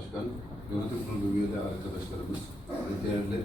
Başkan, Yönetim Kurulu üyeleri arkadaşlarımız ve değerli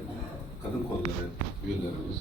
kadın kolları üyelerimiz,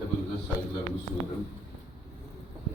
hepinize saygılarımı sunarım.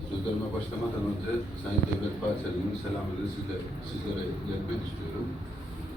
Sözlerime başlamadan önce Sayın Devlet Bahçeli'nin selamını sizle, sizlere iletmek istiyorum.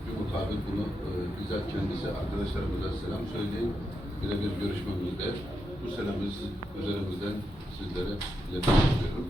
Bir mutabık bunu e, bizzat kendisi arkadaşlarımıza selam söyleyin. Birebir görüşmemizde bu selamı üzerimizden sizlere iletmek istiyorum.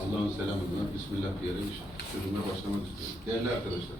Allah'ın selamına Bismillah diyerek sözüme başlamak istiyorum. Değerli arkadaşlar,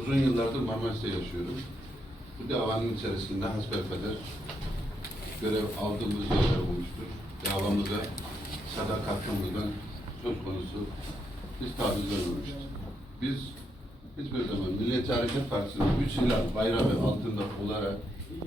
uzun yıllardır Marmaris'te yaşıyorum. Bu davanın içerisinde hasbelkader görev aldığımız yerler olmuştur. Davamıza sadakatlımızdan söz konusu biz taviz vermemiştik. Biz hiçbir zaman Milliyetçi Hareket Partisi'nin üç hilal bayrağı altında olarak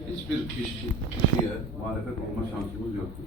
hiçbir kişi, kişiye muhalefet olma şansımız yoktur.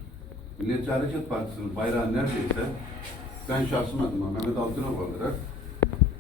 Milliyetçi Hareket Partisi'nin bayrağı neredeyse ben şahsım adıma Mehmet Altınok olarak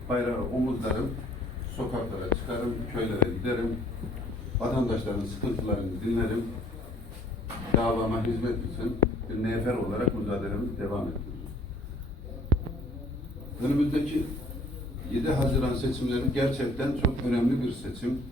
bayrağı omuzlarım, sokaklara çıkarım, köylere giderim, vatandaşların sıkıntılarını dinlerim, davama hizmet için bir nefer olarak mücadelemizi devam ettiriyoruz. Önümüzdeki 7 Haziran seçimleri gerçekten çok önemli bir seçim.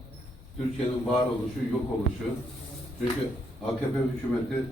Türkiye'nin varoluşu, yok oluşu. Çünkü AKP hükümeti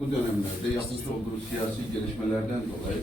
bu dönemlerde yapmış olduğu siyasi gelişmelerden dolayı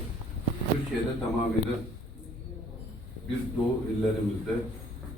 Türkiye'de tamamıyla bir doğu illerimizde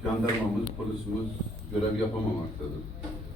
jandarmamız, polisimiz görev yapamamaktadır.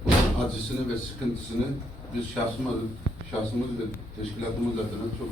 Bunun acısını ve sıkıntısını biz şahsımız, şahsımız ve teşkilatımız adına çok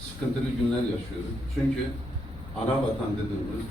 sıkıntılı günler yaşıyoruz. Çünkü ana vatan dediğimiz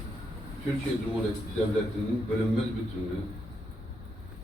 Türkiye Cumhuriyeti Devleti'nin bölünmez bütünlüğü,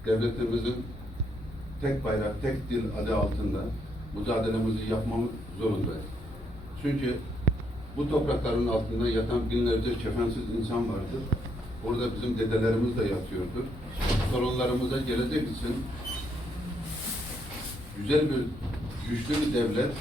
devletimizin tek bayrak, tek dil adı altında mücadelemizi yapmamız zorundayız. Çünkü bu toprakların altında yatan binlerce kefensiz insan vardır. Orada bizim dedelerimiz de yatıyordur. Sorunlarımıza gelecek için güzel bir, güçlü bir devlet,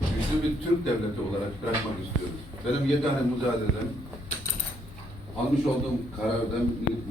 güçlü bir Türk devleti olarak bırakmak istiyoruz. Benim yegane mücadelem, almış olduğum kararda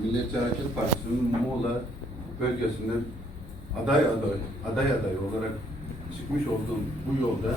Milliyetçi Hareket Partisi'nin Muğla bölgesinden aday aday, aday aday olarak çıkmış olduğum bu yolda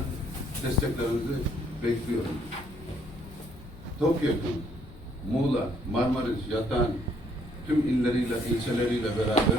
desteklerinizi bekliyorum. Tokyo'nun Muğla, Marmaris, Yatan tüm illeriyle, ilçeleriyle beraber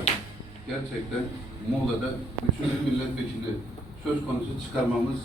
gerçekten Muğla'da üçüncü milletvekili söz konusu çıkarmamız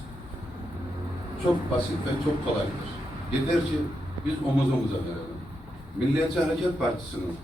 çok basit ve çok kolaydır. Yeter ki biz omuz omuza verelim. Milliyetçi Hareket Partisi'nin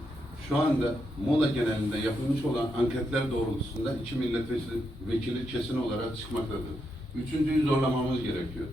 şu anda Muğla genelinde yapılmış olan anketler doğrultusunda iki milletvekili vekili kesin olarak çıkmaktadır. Üçüncüyü zorlamamız gerekiyor.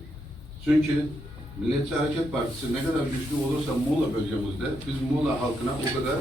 Çünkü Milliyetçi Hareket Partisi ne kadar güçlü olursa Muğla bölgemizde biz Muğla halkına o kadar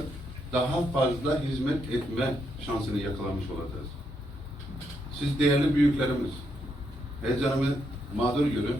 daha fazla hizmet etme şansını yakalamış olacağız. Siz değerli büyüklerimiz, heyecanımı mağdur görün.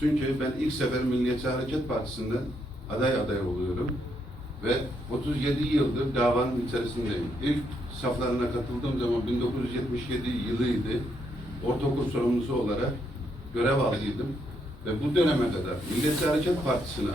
Çünkü ben ilk sefer Milliyetçi Hareket Partisi'nden aday aday oluyorum ve 37 yıldır davanın içerisindeyim. İlk saflarına katıldığım zaman 1977 yılıydı. Ortaokul sorumlusu olarak görev aldıydım. Ve bu döneme kadar Milliyetçi Hareket Partisi'ne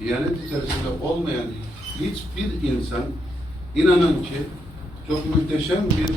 Diyanet içerisinde olmayan hiçbir insan inanın ki çok muhteşem bir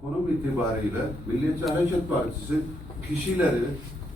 konum itibariyle Milliyetçi Hareket Partisi kişileri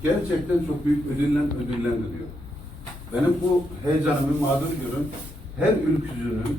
gerçekten çok büyük ödüllen ödüllendiriyor. Benim bu heyecanımı mağdur görün. Her ülkücünün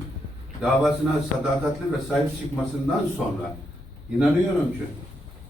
davasına sadakatli ve sahip çıkmasından sonra inanıyorum ki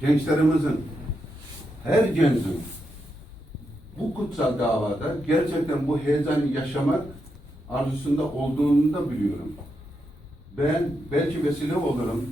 gençlerimizin her gencin bu kutsal davada gerçekten bu heyecanı yaşamak arzusunda olduğunu da biliyorum. Ben belki vesile olurum.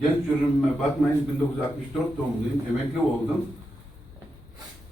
Genç yüzüme bakmayın 1964 doğumluyum, emekli oldum.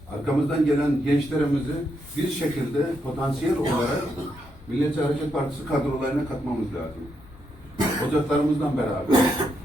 Arkamızdan gelen gençlerimizi bir şekilde potansiyel olarak Milliyetçi Hareket Partisi kadrolarına katmamız lazım. Ocaklarımızla beraber,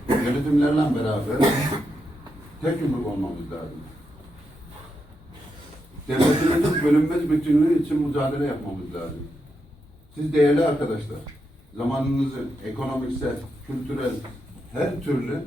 yönetimlerle beraber tek yumruk olmamız lazım. Devletimizin bölünmez bütünlüğü için mücadele yapmamız lazım. Siz değerli arkadaşlar, zamanınızı ekonomiksel, kültürel, her türlü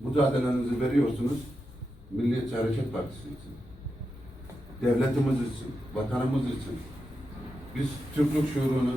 mücadelenizi veriyorsunuz Milliyetçi Hareket Partisi için. Devletimiz için, vatanımız için. Biz Türklük şuurunu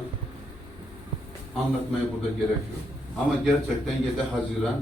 anlatmaya burada gerek yok. Ama gerçekten 7 Haziran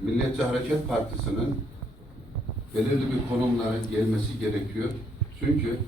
Milliyetçi Hareket Partisi'nin belirli bir konumlara gelmesi gerekiyor. Çünkü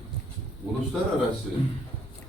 uluslararası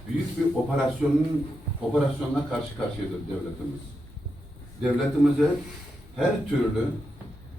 büyük bir operasyonun operasyonla karşı karşıyadır devletimiz. Devletimize her türlü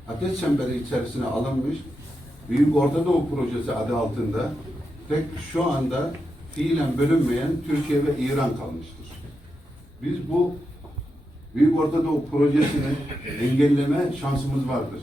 ateş çemberi içerisine alınmış Büyük Orta Doğu Projesi adı altında tek şu anda fiilen bölünmeyen Türkiye ve İran kalmıştır. Biz bu Büyük Orta Doğu Projesi'ni engelleme şansımız vardır.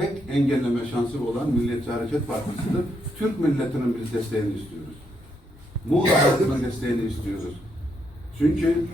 Tek engelleme şansı olan Milliyetçi Hareket Partisi'dir. Türk milletinin biz desteğini istiyoruz. Muğla halkının desteğini istiyoruz. Çünkü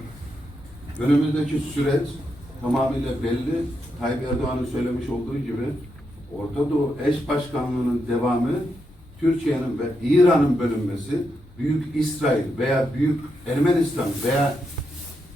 önümüzdeki süreç tamamıyla belli. Tayyip Erdoğan'ın söylemiş olduğu gibi Orta Doğu eş başkanlığının devamı Türkiye'nin ve İran'ın bölünmesi Büyük İsrail veya Büyük Ermenistan veya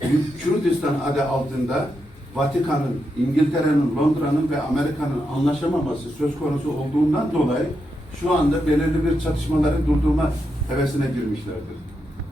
Büyük Kürdistan adı altında Vatikan'ın, İngiltere'nin, Londra'nın ve Amerika'nın anlaşamaması söz konusu olduğundan dolayı şu anda belirli bir çatışmaları durdurma hevesine girmişlerdir.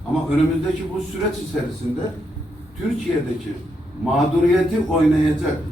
Ama önümüzdeki bu süreç içerisinde Türkiye'deki mağduriyeti oynayacak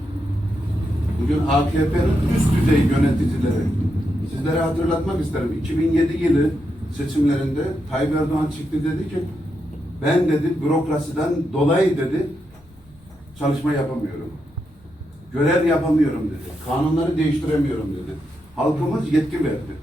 bugün AKP'nin üst düzey yöneticileri sizlere hatırlatmak isterim. 2007 yılı seçimlerinde Tayyip Erdoğan çıktı dedi ki ben dedi bürokrasiden dolayı dedi çalışma yapamıyorum. Görev yapamıyorum dedi. Kanunları değiştiremiyorum dedi. Halkımız yetki verdi.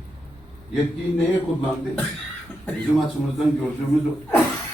Yetkiyi neye kullandı? Bizim açımızdan gördüğümüz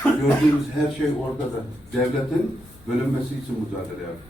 gördüğümüz her şey ortada. Devletin bölünmesi için mücadele yaptı.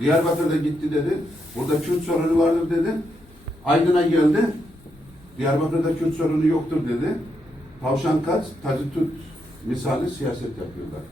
Diyarbakır'da gitti dedi. Burada Kürt sorunu vardır dedi. Aydın'a geldi. Diyarbakır'da Kürt sorunu yoktur dedi. Tavşan kaç, tacı tut misali siyaset yapıyorlar.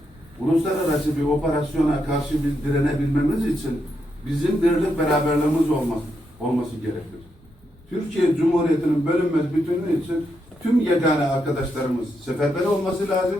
Uluslararası bir operasyona karşı biz direnebilmemiz için bizim birlik beraberliğimiz olması, olması gerekir. Türkiye Cumhuriyeti'nin bölünmez bütünlüğü için tüm yegane arkadaşlarımız seferber olması lazım.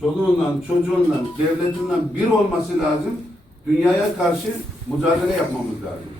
Çoluğundan, çocuğundan, devletinden bir olması lazım. Dünyaya karşı mücadele yapmamız lazım.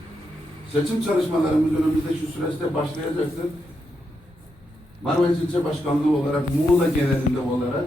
Seçim çalışmalarımız önümüzdeki süreçte başlayacaktır. Marmaris İlçe Başkanlığı olarak, Muğla genelinde olarak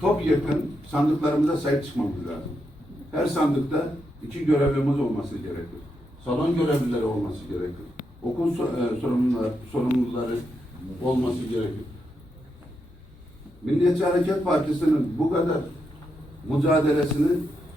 top yakın sandıklarımıza sahip çıkmamız lazım. Her sandıkta iki görevlimiz olması gerekir. Salon görevlileri olması gerekir. Okul e, sorumluları, sorumluları olması gerekir. Milliyetçi Hareket Partisi'nin bu kadar mücadelesini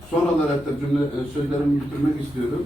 son olarak da cümle e, sözlerimi bitirmek istiyorum.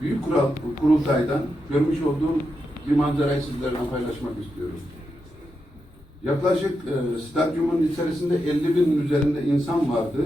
Büyük kural, kurultaydan görmüş olduğum bir manzarayı sizlerle paylaşmak istiyorum. Yaklaşık e, stadyumun içerisinde 50 bin üzerinde insan vardı.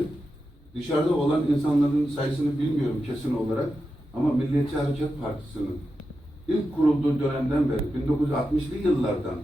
Dışarıda olan insanların sayısını bilmiyorum kesin olarak. Ama Milliyetçi Hareket Partisi'nin ilk kurulduğu dönemden beri 1960'lı yıllardan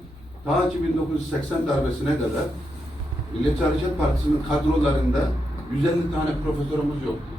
ta ki 1980 darbesine kadar Milliyetçi Hareket Partisi'nin kadrolarında 150 tane profesörümüz yoktu.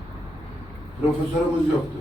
Profesörümüz yoktu.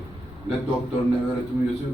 Ne doktor ne öğretim üyesi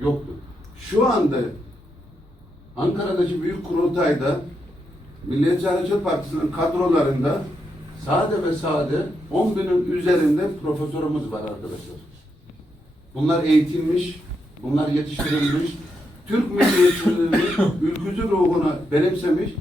yoktu. Şu anda Ankara'daki büyük kurultayda Milliyetçi Hareket Partisi'nin kadrolarında sade ve sade 10 binin üzerinde profesörümüz var arkadaşlar. Bunlar eğitilmiş, bunlar yetiştirilmiş, Türk milliyetçiliğini, ülkücü ruhuna benimsemiş,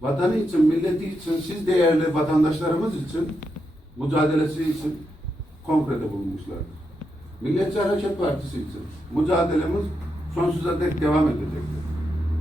vatanı için, milleti için, siz değerli vatandaşlarımız için, mücadelesi için kongrede bulunmuşlardır. Milliyetçi Hareket Partisi için mücadelemiz sonsuza dek devam edecektir.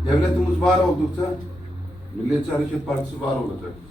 Devletimiz var oldukça Milliyetçi Hareket Partisi var olacaktır.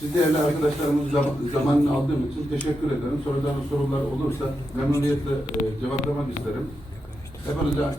Siz değerli arkadaşlarımız zam- zamanını aldığım için teşekkür ederim. Soracağınız sorular olursa memnuniyetle e, cevaplamak isterim. Hepinize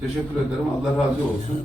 teşekkür ederim. Allah razı olsun.